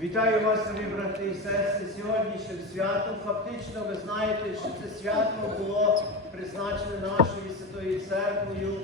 Вітаю вас, дорогі брати і сестри, сьогоднішнім святом. Фактично, ви знаєте, що це свято було призначене нашою Святою Церквою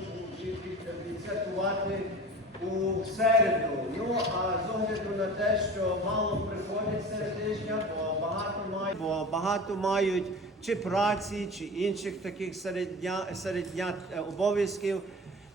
відсвяткувати у середу. Ну, а з огляду на те, що мало приходить серед тижня, бо багато мають, бо багато мають чи праці, чи інших таких серед дня, серед дня е, обов'язків.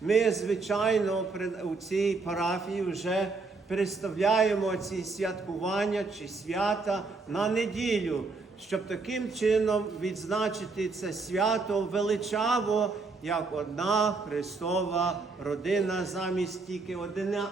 Ми, звичайно, при- у цій парафії вже переставляємо ці святкування чи свята на неділю, щоб таким чином відзначити це свято величаво, як одна Христова родина замість тільки одина,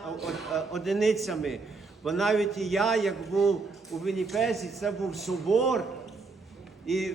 е, одиницями. Бо навіть і я, як був у Вінніпезі, це був собор. І е,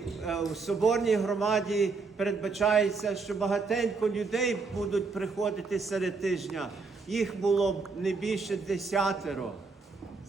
в соборній громаді передбачається, що багатенько людей будуть приходити серед тижня. Їх було не більше десятеро,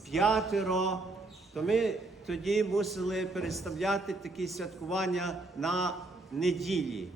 п'ятеро. То ми тоді мусили переставляти такі святкування на неділі.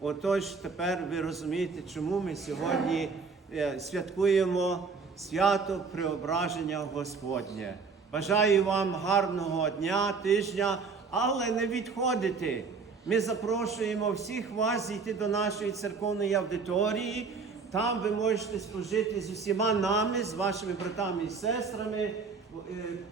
Отож, тепер ви розумієте, чому ми сьогодні е, святкуємо свято Преображення Господнє. Бажаю вам гарного дня, тижня, але не відходити. Ми запрошуємо всіх вас зійти до нашої церковної аудиторії. Там ви можете служити з усіма нами, з вашими братами і сестрами, е,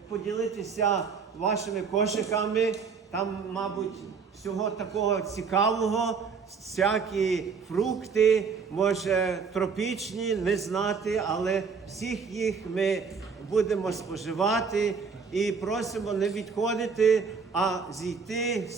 поділитися вашими кошиками. Там, мабуть, всього такого цікавого, всякі фрукти, може тропічні, не знати, але всіх їх ми будемо споживати і просимо не відходити, а зійти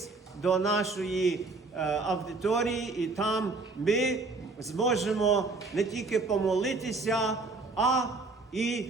до нашої е, аудиторії, і там ми зможемо не тільки помолитися, а і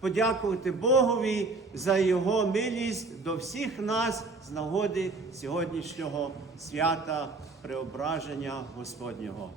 подякувати Богові за Його милість до всіх нас з нагоди сьогоднішнього свята Преображення Господнього.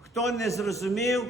Хто не зрозумів,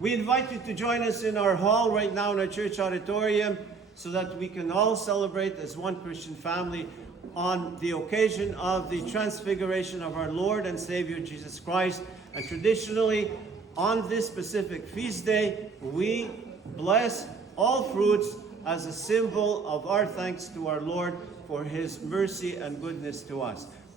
we invite you to join us in our hall right now in our church auditorium so that we can all celebrate as one Christian family on the occasion of the transfiguration of our Lord and Savior Jesus Christ. And traditionally, on this specific feast day, we bless all fruits as a symbol of our thanks to our Lord for his mercy and goodness to us.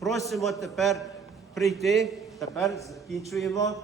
Просимо тепер прийти, тепер закінчуємо.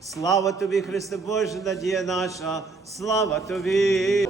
Слава тобі, Христе Боже, надія наша, слава тобі.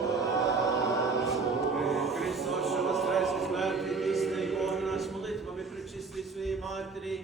Матері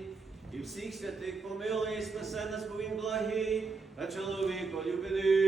і всіх святих помилуй, спасе нас, бо він благий, а чоловіка любили.